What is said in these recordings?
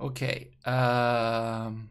Okay. Um,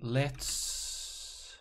let's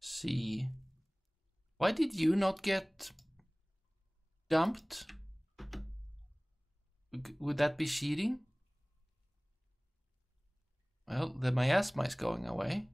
see. Why did you not get dumped? Would that be cheating? Well, the miasma is going away.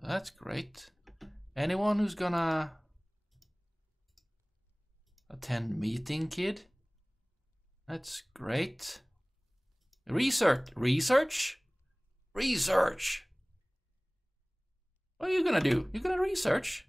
That's great. Anyone who's gonna attend meeting, kid? That's great. Research, research, research. What are you gonna do? You're gonna research.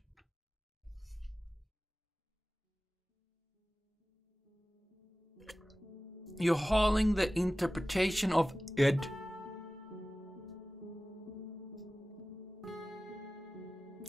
You're hauling the interpretation of Ed.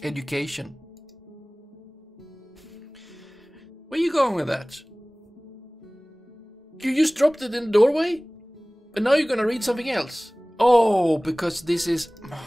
Education. Where you going with that? You just dropped it in the doorway? And now you're gonna read something else? Oh, because this is...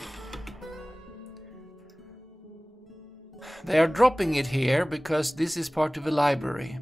They are dropping it here because this is part of a library.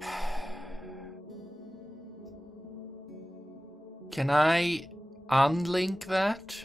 Can I unlink that?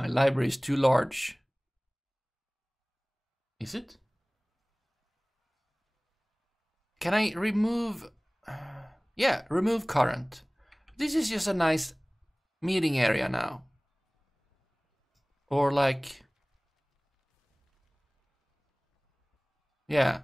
My library is too large. Is it? Can I remove... Yeah, remove current. This is just a nice meeting area now. Or like... Yeah,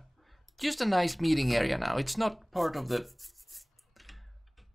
just a nice meeting area now. It's not part of the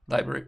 library.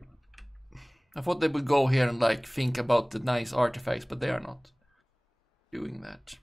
I thought they would go here and like think about the nice artifacts, but they are not doing that.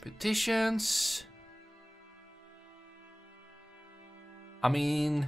Petitions. I mean,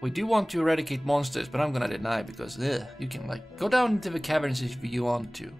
we do want to eradicate monsters, but I'm gonna deny because ugh, you can like go down into the caverns if you want to.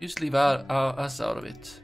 Just leave out, uh, us out of it.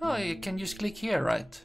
Oh, you can just click here, right?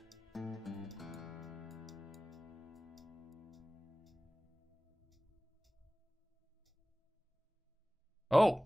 Oh.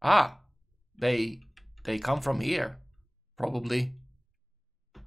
Ah. They they come from here. Probably.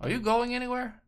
Are you going anywhere?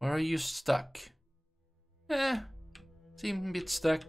Or are you stuck? Eh. Seem a bit stuck.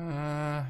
Uh,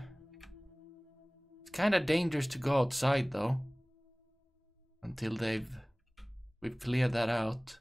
it's kind of dangerous to go outside though. Until they've we've cleared that out.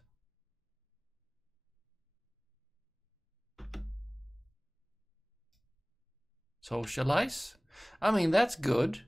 Socialize? I mean, that's good.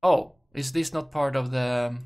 Oh, is this not part of the...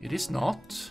It is not.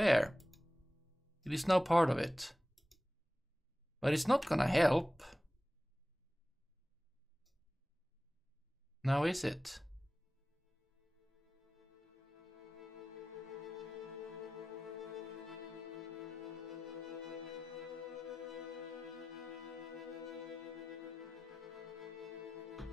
There. It is now part of it. But it's not gonna help. Now is it?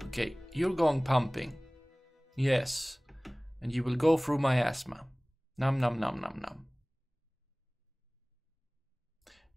Okay, you're going pumping. Yes. And you will go through miasma. Num num num num num.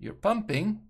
You're pumping.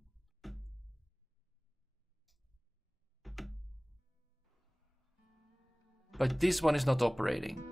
But this one is not operating.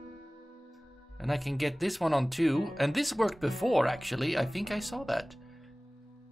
And I can get this one on too. And this worked before, actually. I think I saw that.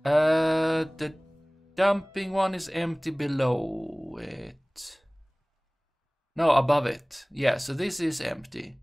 Uh, the dumping one is empty below it. No, above it. Yeah, so this is empty.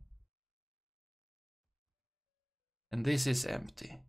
And this is empty.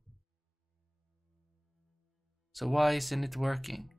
So why isn't it working?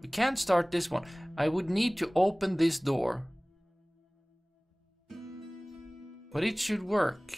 We can't start this one. I would need to open this door. But it should work.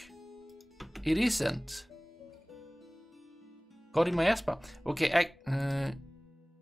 It isn't. Got in my Espa. Okay, I, uh,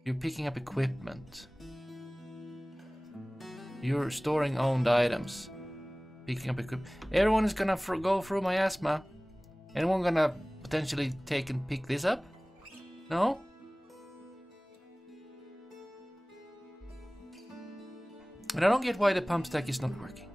you're picking up equipment. You're storing owned items. Picking up equipment. Everyone is gonna go through miasma. Anyone gonna potentially take and pick this up? No? And I don't get why the pump stack is not working.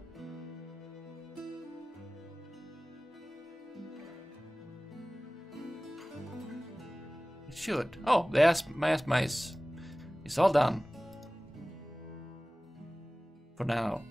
It should. Oh, the asthma, miasma is, is all done. For now.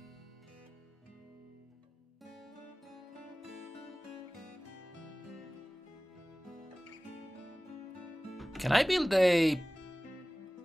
Can I build a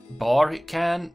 bar? Can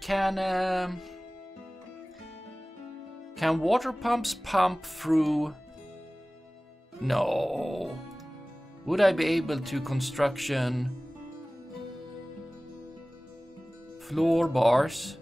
can um, can water pumps pump through? No. Would I be able to construction floor bars?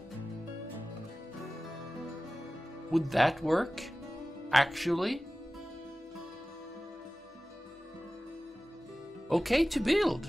Would that work? Actually? Okay to build.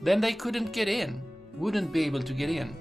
Then they couldn't get in. Wouldn't be able to get in.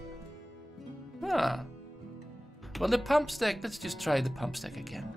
Ah. Well, the pump stack, let's just try the pump stack again.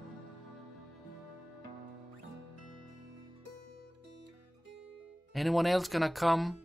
Anyone else gonna come?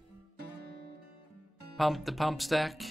Pump the pump stack?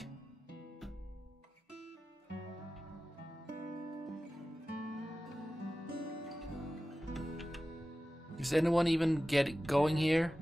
Is anyone even get going here?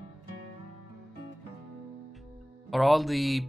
Are all the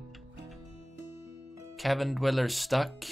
cavern dwellers stuck?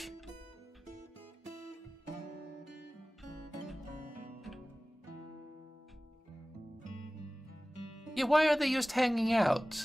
Yeah, why are they just hanging out?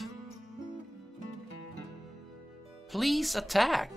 Please attack.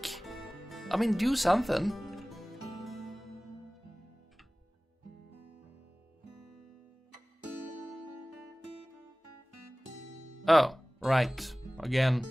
I mean, do something. Oh, right. Again.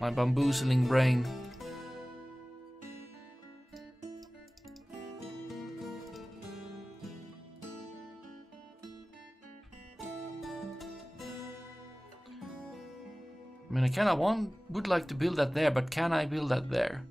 My bamboozling brain. I mean, I kinda want, would like to build that there, but can I build that there?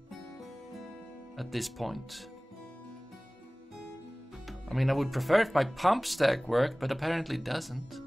At this point. I mean, I would prefer if my pump stack worked, but apparently it doesn't.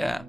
Yeah.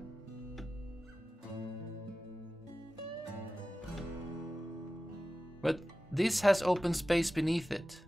But this has open space beneath it.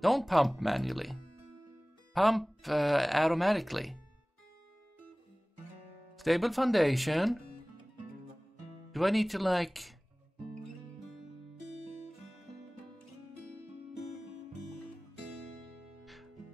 Don't pump manually. Pump uh, automatically. Stable foundation. Do I need to like...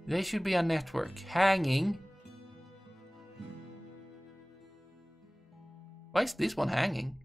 They should be a network. Hanging. Why is this one hanging?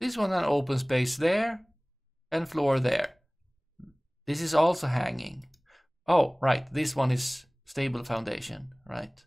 This one an open space there and floor there. This is also hanging. Oh, right. This one is stable foundation, right?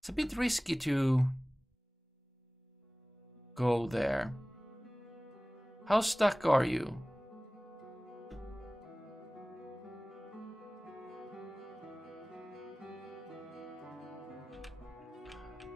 It's a bit risky to go there. How stuck are you?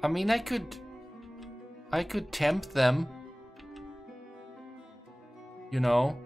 I mean, I could... I could tempt them. You know?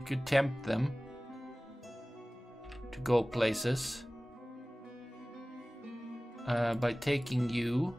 I could tempt them to go places uh, by taking you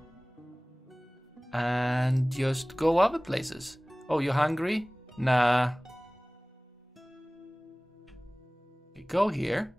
and just go other places. Oh, you're hungry? Nah. Go here.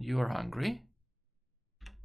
You are hungry.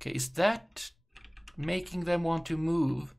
Okay, is that making them want to move.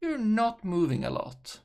You're not moving a lot.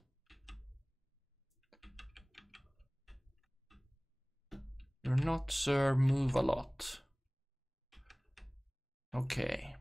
You're not, sir, move a lot. Okay.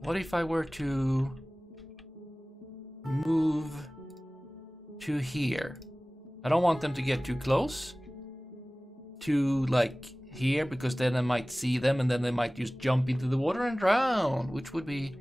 What if I were to move to here? I don't want them to get too close to like here because then I might see them and then they might just jump into the water and drown, which would be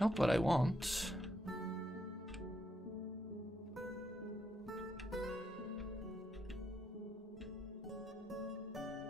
not what I want.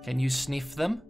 Can you sniff them?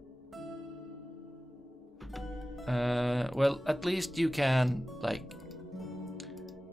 Uh, well, at least you can, like,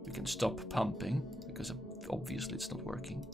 you can stop pumping, because obviously it's not working.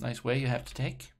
Nice way you have to take.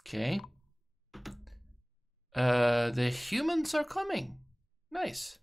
Okay. Uh, the humans are coming. Nice.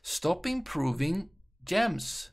Stop improving gems.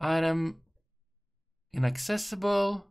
Item inaccessible.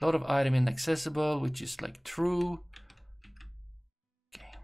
Lot of item inaccessible, which is like true. Okay.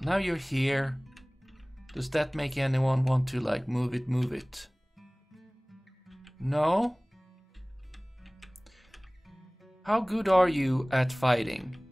Now you're here. Does that make anyone want to like move it, move it? No? How good are you at fighting?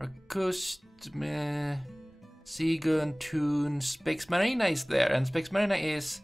Rakust, meh. Sigun, Toon, Specs Marina is there, and Specs Marina is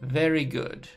very good.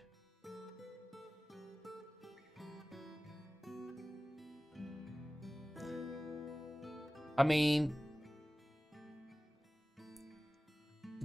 I mean,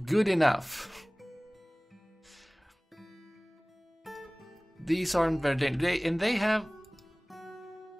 good enough. These aren't very dangerous, and they have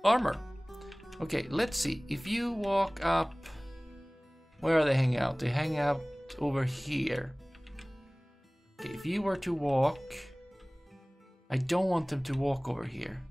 armor. Okay, let's see. If you walk up, where are they hanging out? They hang out over here. Okay, if you were to walk, I don't want them to walk over here.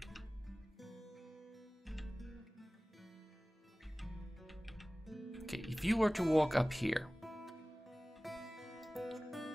Okay, if you were to walk up here,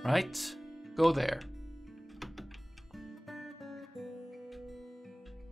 right? Go there.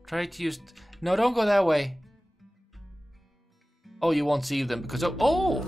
Try to use... No, don't go that way. Oh, you won't see them because of... Oh!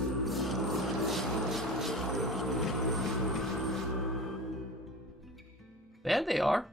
There they are.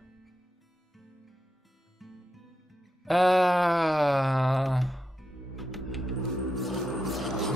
Uh...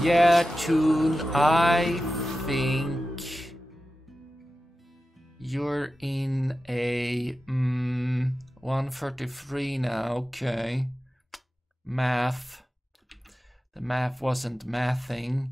Yeah, Tune, I think you're in a mm, 133 now. Okay. Math. The math wasn't mathing.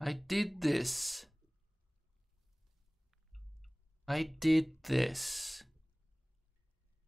I did this. I did this.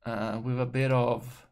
Uh, with a bit of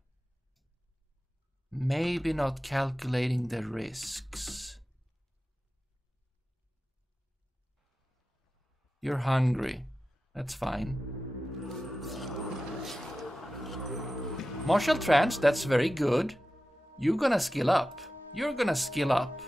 maybe not calculating the risks. You're hungry. That's fine. Martial trance, that's very good. You're gonna skill up. You're gonna skill up.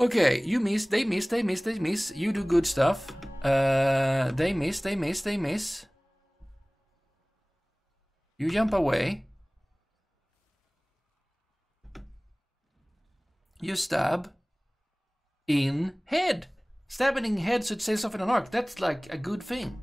Okay, you miss, they miss, they miss, they miss. You do good stuff. Uh, they miss, they miss, they miss. You jump away. You stab in head. Stabbing in head so it says off in an arc. That's like a good thing.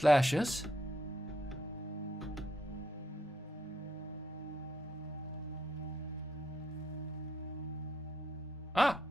Slashes. Ah!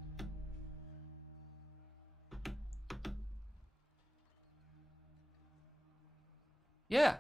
Yeah.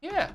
Yeah.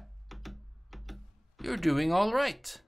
You're doing all right.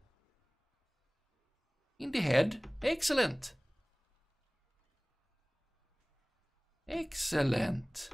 In the head. Excellent. Excellent.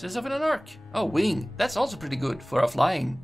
Says of an arc. Oh, wing. That's also pretty good for a flying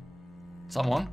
someone.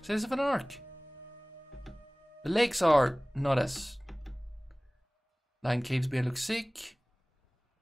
Says of an arc. The legs are not as... Line caves bear looks sick.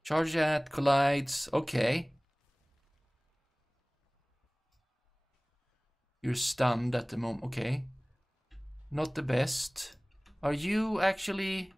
Charge at, collides, okay. You're stunned at the moment, okay. Not the best. Are you actually...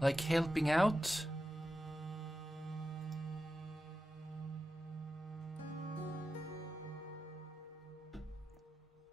Like helping out?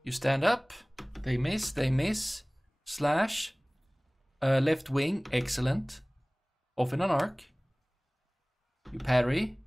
You stand up. They miss, they miss. Slash. Uh, left wing, excellent. Off in an arc. You parry.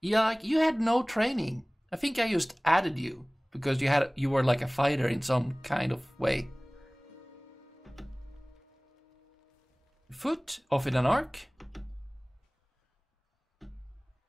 Yeah, like you had no training. I think I just added you because you had you were like a fighter in some kind of way. Foot off in an arc.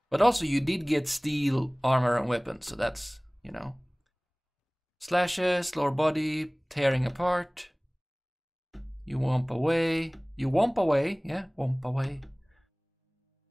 But also you did get steel armor and weapons, so that's, you know. Slashes, lower body, tearing apart. You womp away. You womp away. Yeah, womp away.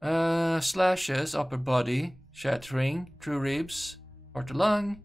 Uh, slashes, upper body, shattering, true ribs, part of lung.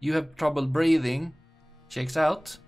You have trouble breathing. Checks out.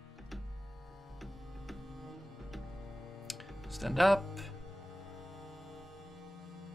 Stand up.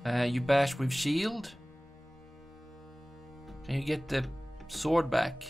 Uh, you bash with shield. Can you get the sword back.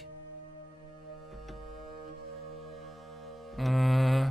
Uh,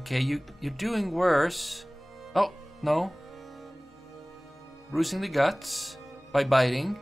okay, you you're doing worse. Oh no. Bruising the guts by biting.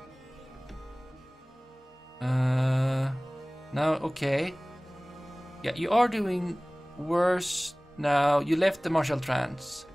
Uh, now okay. Yeah, you are doing worse now. You left the martial trance,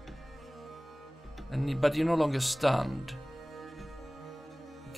and but you're no longer stunned.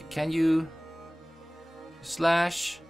Can you? slash.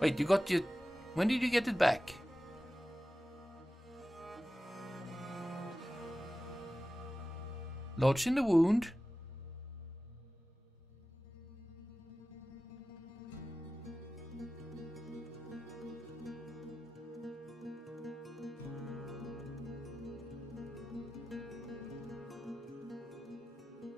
Wait, you got your. When did you get it back? Lodge in the wound.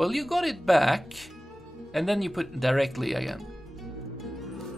Well, you got it back. And then you put directly again.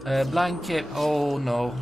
Uh, blanket, oh no.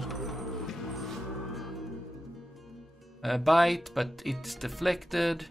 A bite, but it's deflected.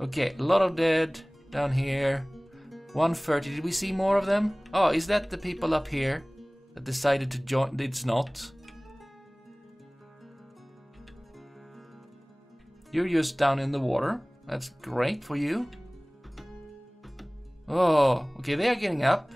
Okay, a lot of dead down here. 130, did we see more of them? Oh, is that the people up here that decided to join? It's not. You're just down in the water. That's great for you. Oh, okay, they are getting up.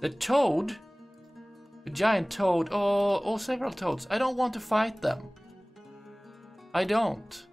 The toad, the giant toad, oh, oh, several toads. I don't want to fight them. I don't.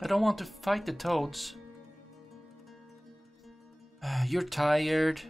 I don't want to fight the toads. You're tired.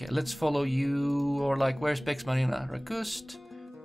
Okay, let's follow you. Or like, where's Bex Marina? Rakust,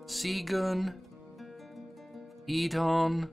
Sigun, Edon.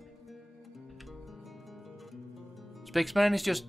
Spexman is just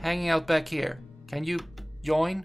hanging out back here. Can you join?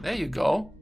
There you go.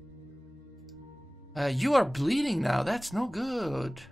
Uh, you are bleeding now. That's no good.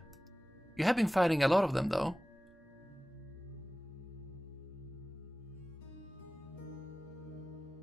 You have been fighting a lot of them, though.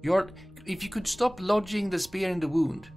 You're, if you could stop lodging the spear in the wound,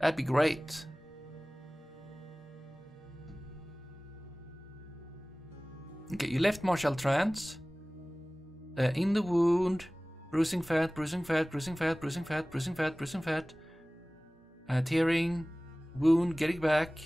that'd be great. Okay, you left martial trance. Uh, in the wound, bruising fat, bruising fat, bruising fat, bruising fat, bruising fat, bruising fat. Uh, tearing, wound, getting back,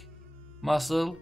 muscle.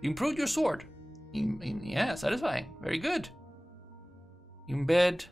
You improved your sword. In, in, yeah, satisfying. Very good. In bed,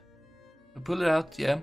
Pull it out, yeah.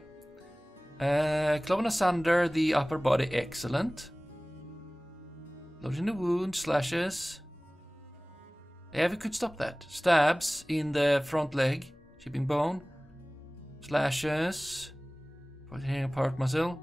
Uh, cloven asunder, the upper body, excellent. Lodging the wound, slashes. Yeah, we could stop that. Stabs in the front leg, chipping bone. Slashes. Tearing apart muscle.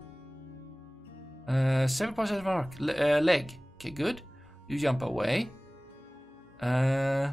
Uh, seven parts of mark. Le uh, leg. Okay, good. You jump away. Uh,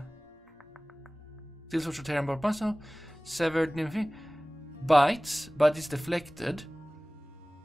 still social terrain bar puzzle. Severed. Bites, but it's deflected.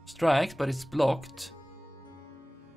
Strikes, but it's blocked.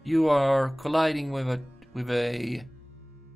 You are colliding with a with a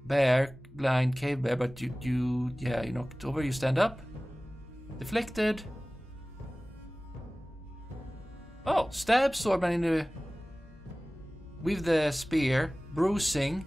bear, blind cave bear, but you you yeah you knocked over. You stand up. Deflected. Oh, stab swordman in the with the spear, bruising.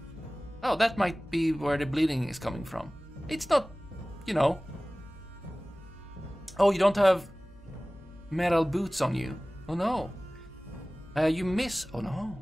Oh, that might be where the bleeding is coming from. It's not, you know. Oh, you don't have metal boots on you. Oh no. Uh, you miss. Oh no.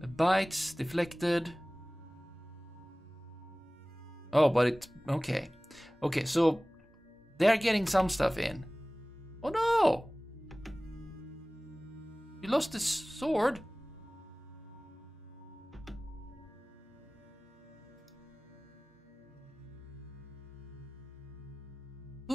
The bites deflected. Oh, but it. Okay. Okay, so they're getting some stuff in. Oh no! You lost the sword?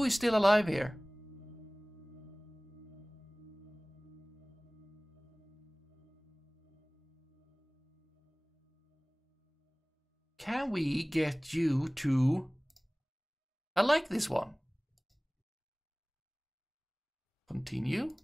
Who is still alive here? Can we get you to... I like this one. Continue.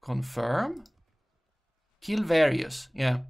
Confirm. Kill various. Yeah.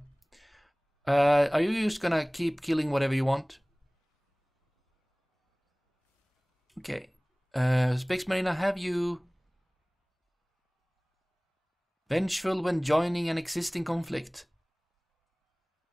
Uh, are you just gonna keep killing whatever you want? Okay. Uh, Specs Marina, have you... Vengeful when joining an existing conflict.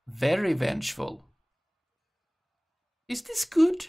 Very vengeful. Is this good?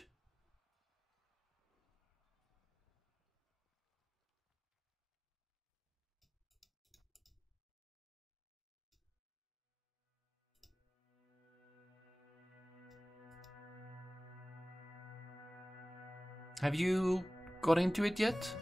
Have you got into it yet?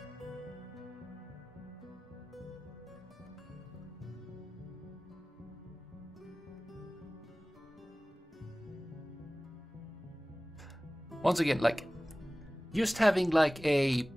Once again, like, just having like a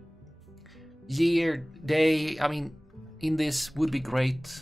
year, day, I mean, in this would be great.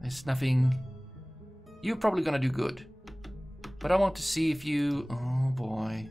There's nothing... You're probably gonna do good. But I want to see if you... Oh boy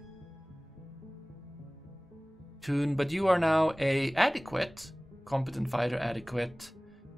tune, but you are now a adequate, competent fighter, adequate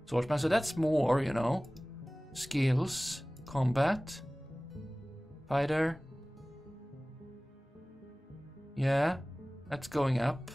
swordsman. So that's more, you know. Skills, combat, fighter. Yeah, that's going up.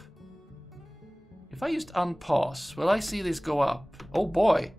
If I used unpause, will I see this go up? Oh boy.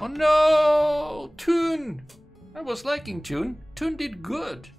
Oh no! Tune! I was liking Tune. Tune did good.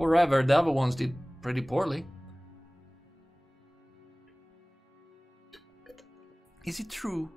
Or the other ones did pretty poorly. Is it true?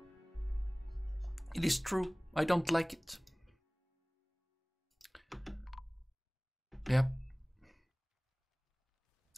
It is true. I don't like it. Yep.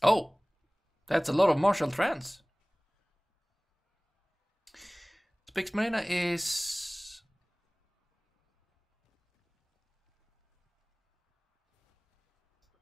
Oh, that's a lot of martial trance. Spix Marina is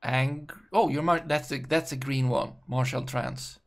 Ang oh, you're mar that's a that's a green one. Martial trance.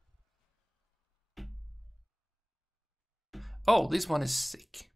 Oh, this one is sick.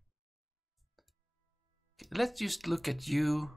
Let's just look at you,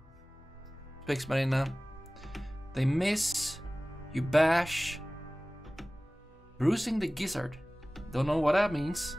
Specs Marina. They miss. You bash. Bruising the gizzard. Don't know what that means.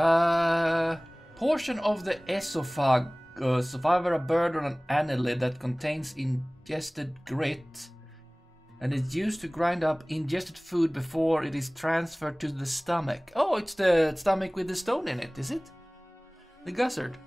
Uh, portion of the esophagus of either a bird or an annelid that contains ingested grit and is used to grind up ingested food before it is transferred to the stomach. Oh, it's the stomach with the stone in it, is it? The gizzard.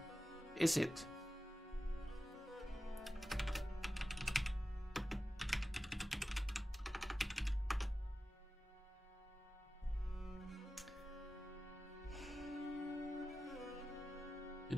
Is it?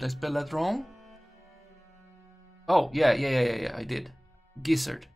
I spell that wrong? Oh, yeah, yeah, yeah, yeah, yeah, I did. Gizzard.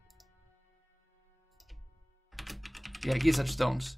Yeah, gizzard stones.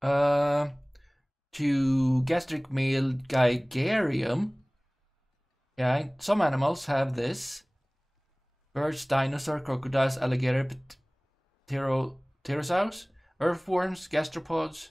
Uh, to gastric mill gigerium, Yeah, some animals have this. Birds, dinosaur, crocodiles, alligator, pterosaurs, earthworms, gastropods,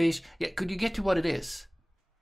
fish. Yeah, could you get to what it is?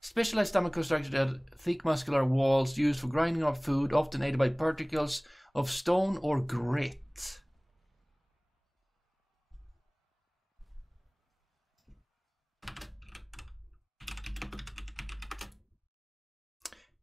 Specialized stomach constructed that thick muscular walls used for grinding up food, often aided by particles of stone or grit.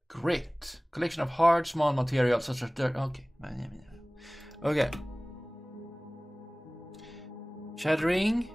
Grit. Collection of hard, small materials such as dirt. Okay. Okay. Shattering.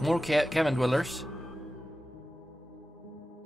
More ca cavern dwellers.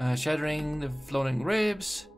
Uh, shattering the floating ribs.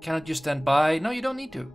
Cannot you stand by? No, you don't need to.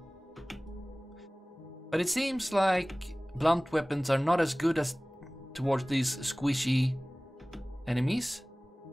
But it seems like blunt weapons are not as good as towards these squishy enemies.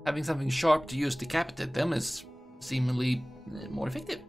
Having something sharp to use to decapitate them is seemingly uh, more effective.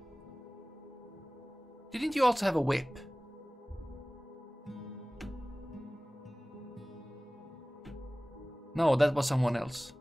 Didn't you also have a whip? No, that was someone else.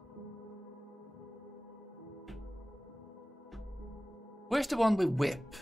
Where's the one with whip?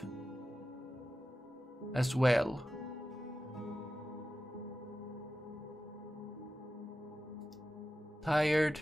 As well. Tired.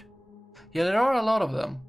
Yeah, there are a lot of them.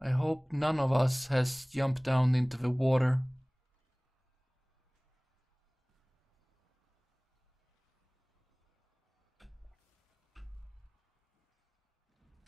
I hope none of us has jumped down into the water.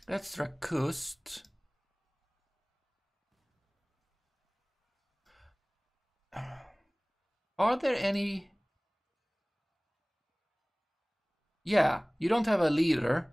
That's Rakust. Are there any... Yeah, you don't have a leader,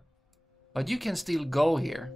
but you can still go here.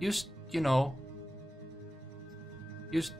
Just, you know, just,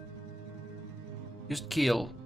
just kill.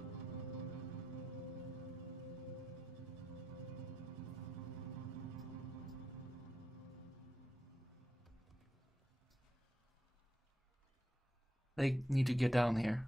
They need to get down here.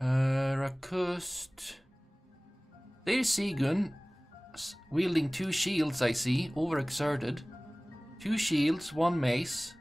Uh, Rakust. There's Sigun, wielding two shields, I see, overexerted. Two shields, one mace.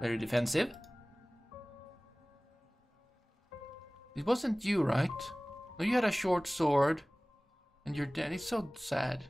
Very defensive. It wasn't you, right? No, you had a short sword. And you're dead. It's so sad.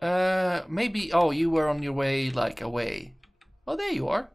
Uh, maybe... Oh, you were on your way, like, away. Oh, there you are.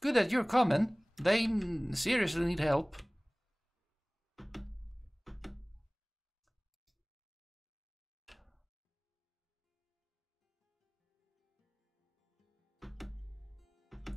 Good that you're coming. They seriously need help.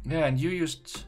Yeah, and you just...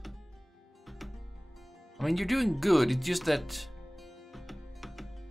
I mean, you're doing good. It's just that...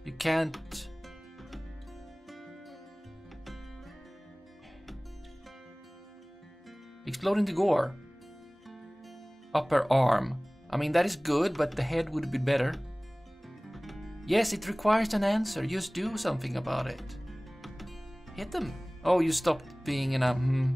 You can't... Exploding the gore. Upper arm. I mean, that is good, but the head would be better. Yes, it requires an answer. Just do something about it. Hit them. Oh, you stopped being in a... Hmm.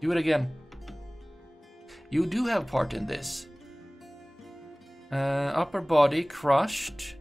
Do it again. You do have part in this. Uh, upper body crushed.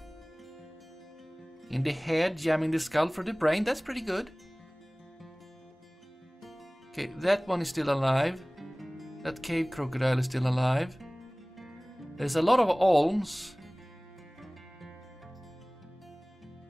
In the head, jamming the skull for the brain. That's pretty good. Okay, that one is still alive. That cave crocodile is still alive. There's a lot of alms.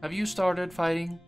Have you started fighting?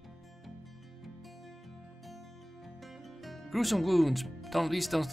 Gruesome wounds. Don't these don't.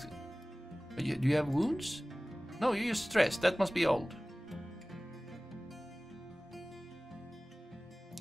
Do you have wounds? No, you're stressed. That must be old.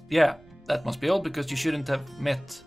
Yeah, that must be old because you shouldn't have met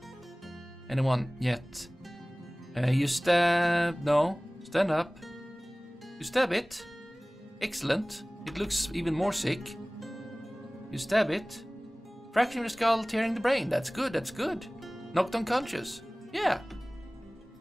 anyone yet. Uh, you stab... No. Stand up. You stab it. Excellent. It looks even more sick. You stab it. Fracturing the skull, tearing the brain. That's good, that's good. Knocked unconscious. Yeah.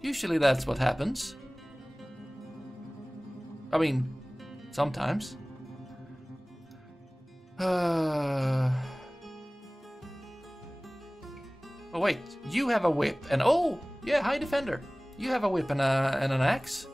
Usually that's what happens. I mean, sometimes. Uh... Oh wait, you have a whip and oh, yeah, high defender. You have a whip and, a, and an axe.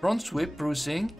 Bronze whip, bruising.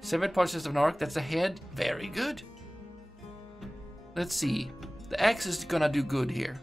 Severed parts of an arc, that's a head. Very good. Let's see. The axe is gonna do good here.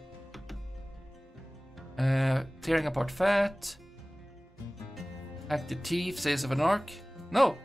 Uh, tearing apart fat. Active teeth, says of an arc. No!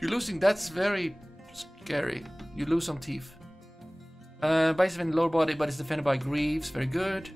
You're losing, that's very scary. You lose some teeth. Uh, Bison in lower body, but it's defended by Greaves. Very good.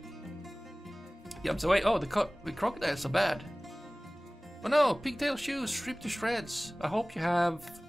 Yep. So wait. Oh, the, co the crocodiles are bad. Oh no, pigtail shoes, ripped to shreds. I hope you have...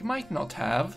You might not have.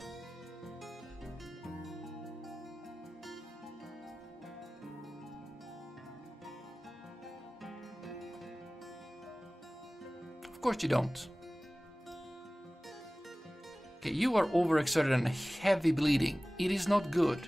Of course you don't. Okay, you are overexerted and heavy bleeding. It is not good.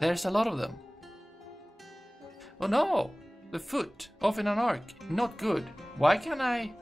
There's a lot of them. Oh no! The foot, off in an arc. Not good. Why can't I...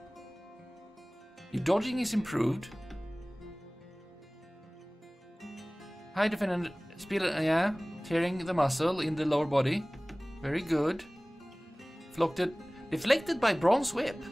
Your dodging is improved. High defender speed, yeah. Tearing the muscle in the lower body. Very good. Deflected, deflected by bronze whip.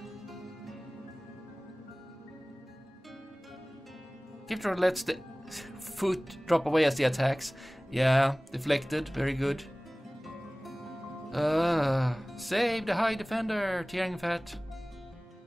Gifter lets the foot drop away as he attacks. Yeah, deflected. Very good. Uh, save the high defender, tearing fat.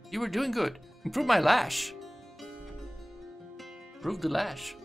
You were doing good. Improve my lash. Improve the lash.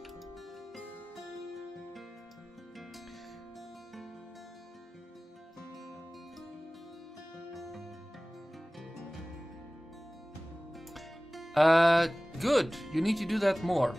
Uh, good. You need to do that more.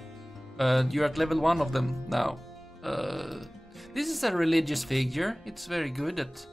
Uh, you're at level one of them now. Uh, this is a religious figure. It's very good at.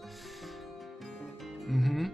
Mm-hmm.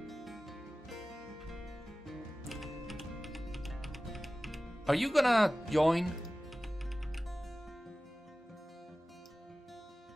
Are you gonna join?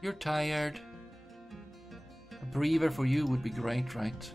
You're tired. A breather for you would be great, right?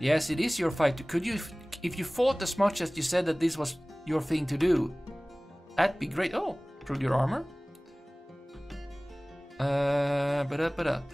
Yes, it is your fight. Could you, if you fought as much as you said that this was your thing to do, that'd be great. Oh, improve your armor. Uh, but up, but up.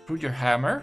Improve your hammer.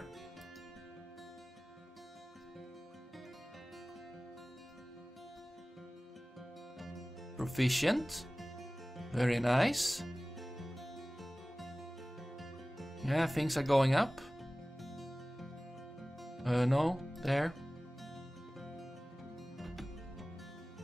Proficient. Very nice. Yeah, things are going up. Uh, no, there.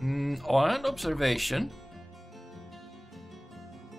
Mm, on observation.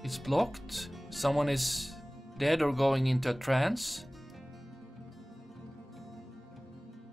It's blocked. Someone is dead or going into a trance.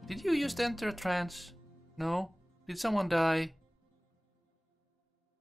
Did you just enter a trance? No? Did someone die?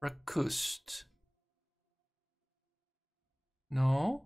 Rakust. No?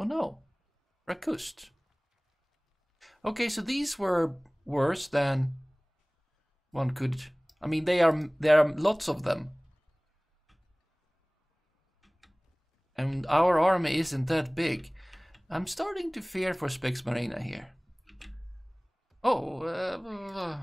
Oh no, Rakust. Okay, so these were worse than one could. I mean, they are there are lots of them, and our army isn't that big. I'm starting to fear for Specs Marina here. Oh, uh,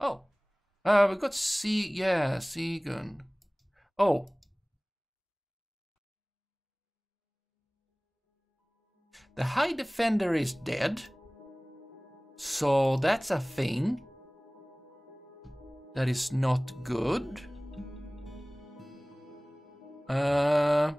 oh, uh, we got C. Yeah, Seagun. Oh, The High Defender is dead. So that's a thing. That is not good. Uh...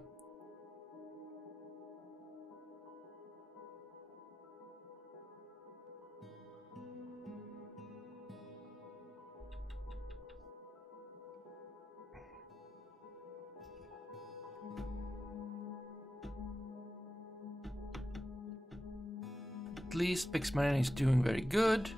least Pixman is doing very good.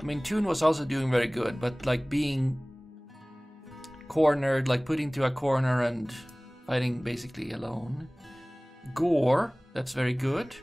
I mean, Toon was also doing very good, but like being cornered, like put into a corner and fighting basically alone. Gore, that's very good.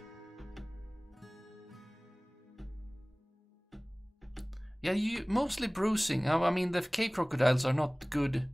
Yeah, you mostly bruising. I mean, the cave crocodiles are not good.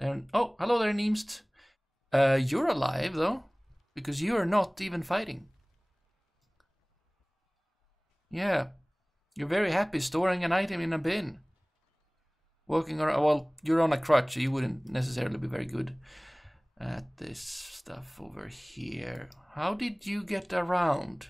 Oh, hello there, Neemst. Uh, you're alive, though, because you're not even fighting. Yeah, you're very happy storing an item in a bin. Walking around, well, you're on a crutch, so you wouldn't necessarily be very good at this stuff over here. How did you get around?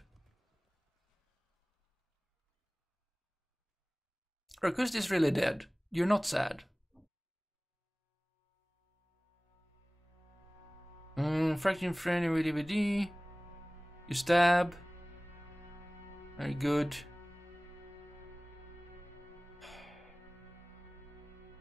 Ragust is really dead. You're not sad. Mm, fraction friend with DVD. You stab. Very good.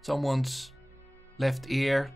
Someone's left ear.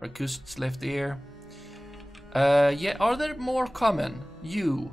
Ragust's left ear. Uh, yeah, are there more common? You.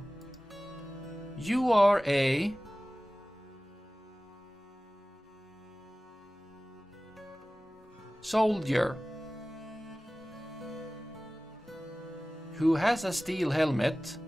You are a soldier who has a steel helmet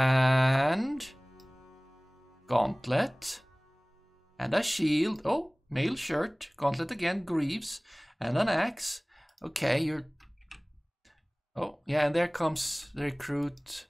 and gauntlet and a shield. Oh, mail shirt, gauntlet again, greaves, and an axe. Okay, you're. Oh, yeah, and there comes the recruit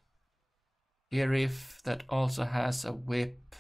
Irif that also has a whip,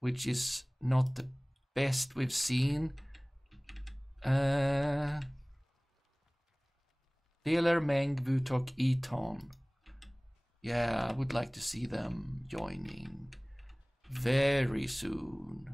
which is not the best we've seen. Uh, Dealer Meng Vutok Eton. Yeah, I would like to see them joining very soon.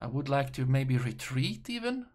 I would like to maybe retreat even.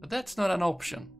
But that's not an option.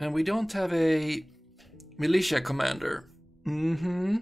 And we don't have a militia commander. Mm-hmm.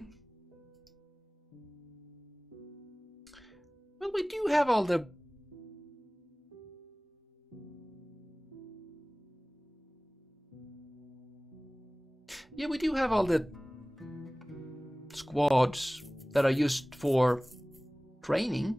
Well, we do have all the... Yeah, we do have all the squads that are used for training.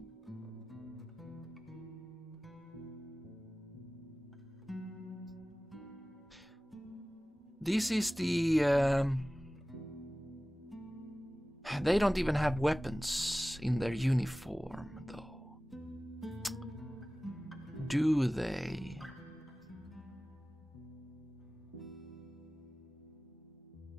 This is the... Um, they don't even have weapons in their uniform, though. Do they?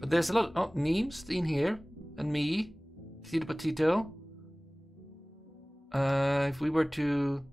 But there's a lot. Oh, Neems in here, and me, Tito Potato. Uh, if we were to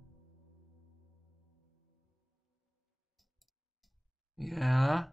Yeah.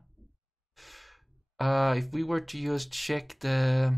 Uh, if we were to just check the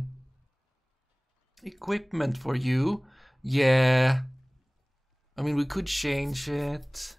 equipment for you, yeah. I mean, we could change it.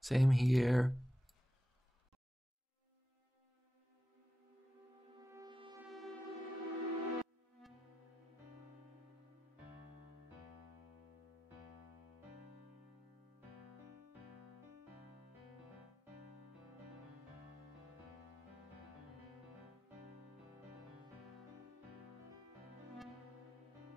Same here.